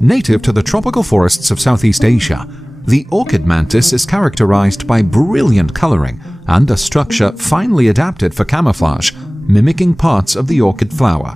Native to the tropical forests of Southeast Asia, the orchid mantis is characterized by brilliant coloring and a structure finely adapted for camouflage, mimicking parts of the orchid flower.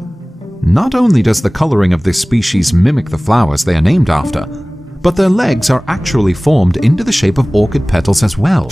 Not only does the coloring of this species mimic the flowers they are named after, but their legs are actually formed into the shape of orchid petals as well.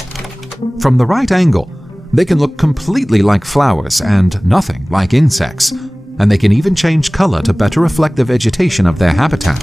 From the right angle, they can look completely like flowers and nothing like insects, and they can even change color to better reflect the vegetation of their habitat.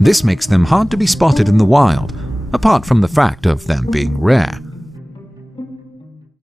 This makes them hard to be spotted in the wild, apart from the fact of them being rare.